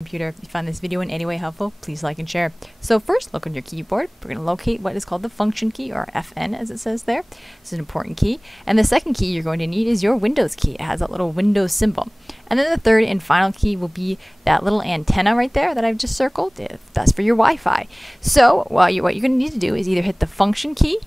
computer. If you found this video in any way helpful, please like and share. So first, look on your keyboard. We're going to locate what is called the function key, or FN as it says there. This is an important key. And the second key you're going to need is your Windows key. It has that little Windows symbol. And then the third and final key will be that little antenna right there that I've just circled. That's for your Wi-Fi. So what you're going to need to do is either hit the function key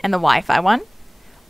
and the Wi-Fi one,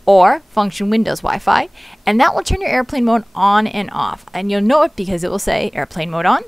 or function Windows Wi-Fi, and that will turn your airplane mode on and off. And you'll know it because it will say airplane mode on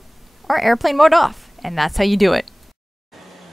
or airplane mode off. And that's how you do it.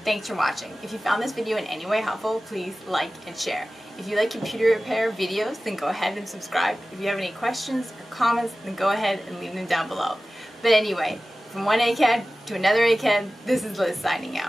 Thanks for watching. If you found this video in any way helpful, please like and share. If you like computer repair videos, then go ahead and subscribe. If you have any questions or comments, then go ahead and leave them down below. But anyway, from one egghead to another egghead, this is Liz signing out.